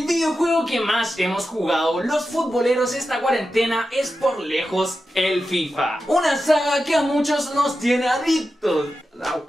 El videojuego que más hemos jugado los futboleros esta cuarentena es por lejos el FIFA. Una saga que a muchos nos tiene adictos. La.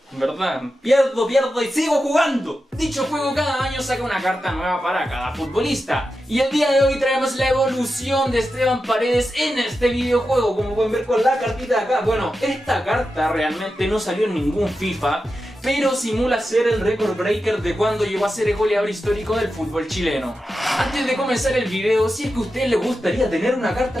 ¿Verdad? Pierdo, pierdo y sigo jugando. Dicho juego cada año saca una carta nueva para cada futbolista. Y el día de hoy traemos la evolución de Esteban Paredes en este videojuego. Como pueden ver con la cartita de acá. Bueno, esta carta realmente no salió en ningún FIFA pero simula ser el record breaker de cuando llegó a ser el goleador histórico del fútbol chileno. Antes de comenzar el video, si es que a ustedes les gustaría tener una carta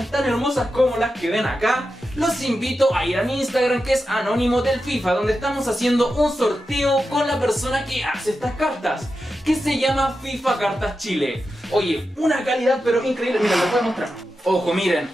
tan hermosas como las que ven acá, los invito a ir a mi Instagram que es Anónimo del FIFA, donde estamos haciendo un sorteo con la persona que hace estas cartas, que se llama FIFA Cartas Chile. Oye, una calidad pero increíble, mira, lo voy a mostrar. Ojo, miren,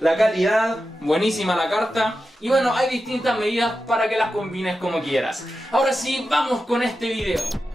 la calidad, buenísima la carta. Y bueno, hay distintas medidas para que las combines como quieras. Ahora sí, vamos con este video.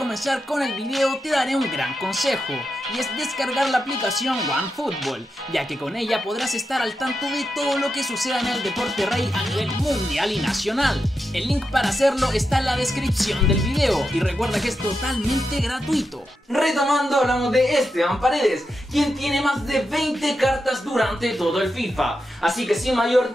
Comenzar con el video te daré un gran consejo y es descargar la aplicación OneFootball, ya que con ella podrás estar al tanto de todo lo que suceda en el deporte rey a nivel mundial y nacional. El link para hacerlo está en la descripción del video y recuerda que es totalmente gratuito. Retomando hablamos de Esteban Paredes, quien tiene más de 20 cartas durante todo el FIFA, así que sin mayor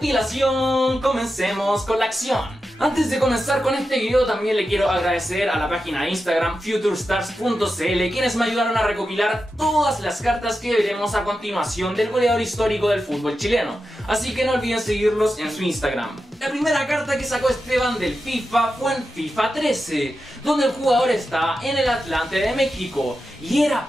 dilación comencemos con la acción. Antes de comenzar con este video también le quiero agradecer a la página de Instagram futurestars.cl quienes me ayudaron a recopilar todas las cartas que veremos a continuación del goleador histórico del fútbol chileno. Así que no olviden seguirlos en su Instagram. La primera carta que sacó Esteban del FIFA fue en FIFA 13, donde el jugador estaba en el Atlante de México y era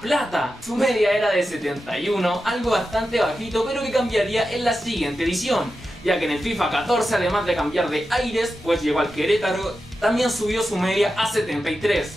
plata. Su media era de 71, algo bastante bajito pero que cambiaría en la siguiente edición ya que en el FIFA 14, además de cambiar de aires, pues llegó al Querétaro, también subió su media a 73,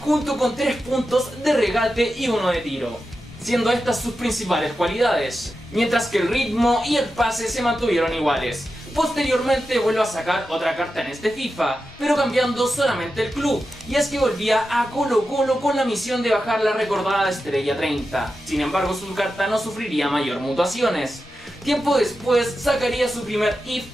junto con 3 puntos de regate y 1 de tiro, siendo estas sus principales cualidades, mientras que el ritmo y el pase se mantuvieron iguales. Posteriormente vuelve a sacar otra carta en este FIFA, pero cambiando solamente el club, y es que volvía a Colo Colo con la misión de bajar la recordada estrella 30. Sin embargo su carta no sufriría mayor mutaciones, Tiempo después sacaría su primer IF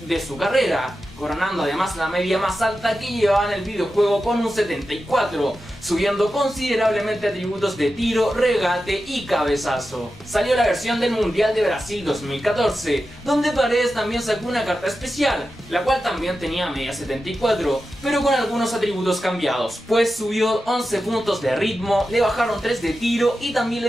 de su carrera, coronando además la media más alta que llevaba en el videojuego con un 74, subiendo considerablemente atributos de tiro, regate y cabezazo. Salió la versión del Mundial de Brasil 2014, donde Paredes también sacó una carta especial, la cual también tenía media 74, pero con algunos atributos cambiados, pues subió 11 puntos de ritmo, le bajaron 3 de tiro y también le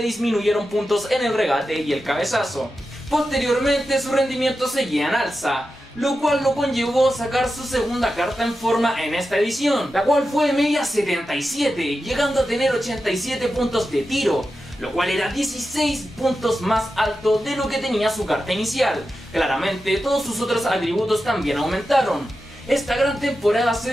disminuyeron puntos en el regate y el cabezazo. Posteriormente su rendimiento seguía en alza, lo cual lo conllevó a sacar su segunda carta en forma en esta edición, la cual fue de media 77, llegando a tener 87 puntos de tiro, lo cual era 16 puntos más alto de lo que tenía su carta inicial. Claramente todos sus otros atributos también aumentaron. Esta gran temporada se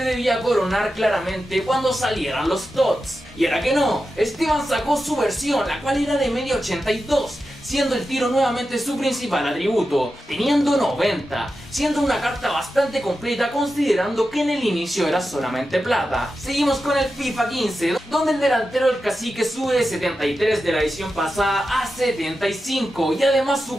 debía coronar claramente cuando salieran los TOTS. Y era que no, Esteban sacó su versión, la cual era de media 82, siendo el tiro nuevamente su principal atributo, teniendo 90, siendo una carta bastante completa considerando que en el inicio era solamente plata. Seguimos con el FIFA 15, donde el delantero del cacique sube de 73 de la edición pasada a 75 y además su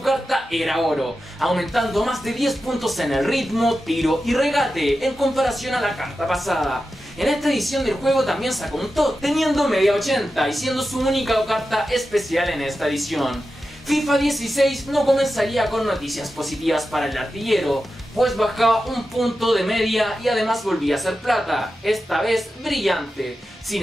carta era oro, aumentando más de 10 puntos en el ritmo, tiro y regate en comparación a la carta pasada. En esta edición del juego también sacó un TOT, teniendo media 80 y siendo su única carta especial en esta edición. FIFA 16 no comenzaría con noticias positivas para el artillero, pues bajaba un punto de media y además volvía a ser plata, esta vez brillante. Sin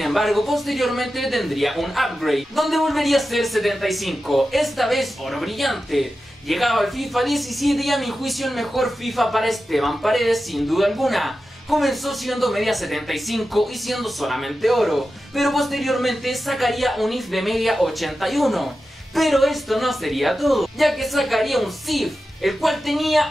embargo, posteriormente tendría un upgrade, donde volvería a ser 75, esta vez oro brillante. Llegaba el FIFA 17 y a mi juicio el mejor FIFA para Esteban Paredes sin duda alguna. Comenzó siendo media 75 y siendo solamente oro, pero posteriormente sacaría un IF de media 81. Pero esto no sería todo, ya que sacaría un SIF, el cual tenía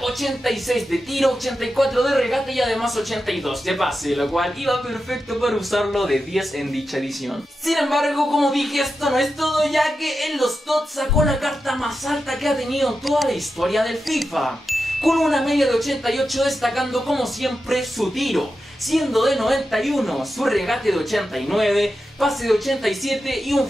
86 de tiro, 84 de regate y además 82 de pase, lo cual iba perfecto para usarlo de 10 en dicha edición. Sin embargo, como dije, esto no es todo, ya que en los TOTS sacó la carta más alta que ha tenido en toda la historia del FIFA, con una media de 88 destacando como siempre su tiro, siendo de 91, su regate de 89, pase de 87 y un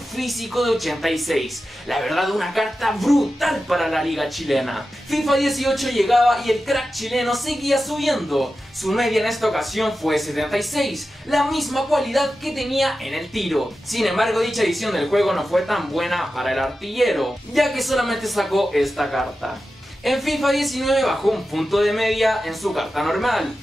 físico de 86. La verdad una carta brutal para la liga chilena. FIFA 18 llegaba y el crack chileno seguía subiendo. Su media en esta ocasión fue 76, la misma cualidad que tenía en el tiro. Sin embargo, dicha edición del juego no fue tan buena para el artillero, ya que solamente sacó esta carta. En FIFA 19 bajó un punto de media en su carta normal,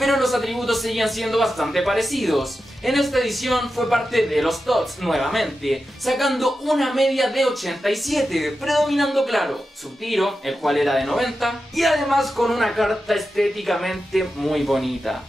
pero los atributos seguían siendo bastante parecidos. En esta edición fue parte de los TOTS nuevamente, sacando una media de 87, predominando claro su tiro, el cual era de 90, y además con una carta estéticamente muy bonita.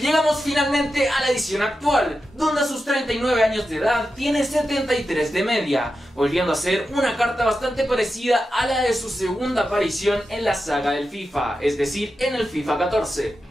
Llegamos finalmente a la edición actual, donde a sus 39 años de edad tiene 73 de media, volviendo a ser una carta bastante parecida a la de su segunda aparición en la saga del FIFA, es decir, en el FIFA 14.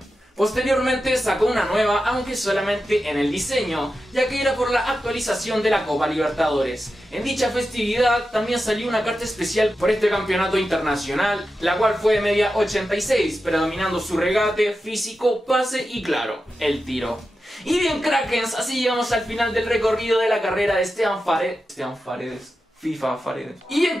Posteriormente sacó una nueva, aunque solamente en el diseño, ya que era por la actualización de la Copa Libertadores. En dicha festividad también salió una carta especial por este campeonato internacional, la cual fue de media 86, predominando su regate, físico, pase y claro, el tiro. Y bien Krakens, así llegamos al final del recorrido de la carrera de Esteban Faredes. Esteban. FIFA Paredes. Y en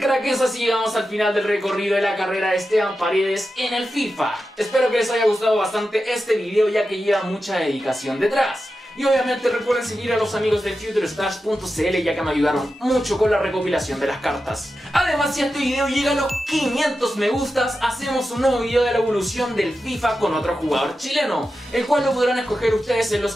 Crackers así llegamos al final del recorrido de la carrera de Esteban Paredes en el FIFA. Espero que les haya gustado bastante este video ya que lleva mucha dedicación detrás. Y obviamente recuerden seguir a los amigos de FutureStars.cl ya que me ayudaron mucho con la recopilación de las cartas. Además, si este video llega a los 500 me gustas, hacemos un nuevo video de la evolución del FIFA con otro jugador chileno, el cual lo podrán escoger ustedes en los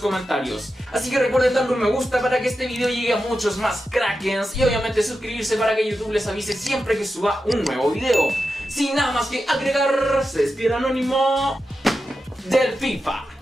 comentarios. Así que recuerden darle un me gusta para que este video llegue a muchos más Krakens y obviamente suscribirse para que YouTube les avise siempre que suba un nuevo video. Sin nada más que agregar, se despide Anónimo del FIFA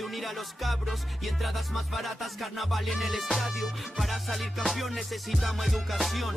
de unir a los cabros y entradas más baratas, carnaval en el estadio. Para salir campeón necesitamos educación.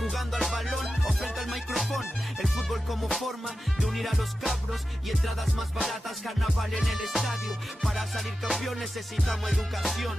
Jugando al balón o frente al micrófono. El fútbol como forma de unir a los cabros y entradas más baratas, carnaval en el estadio. Para salir campeón necesitamos educación.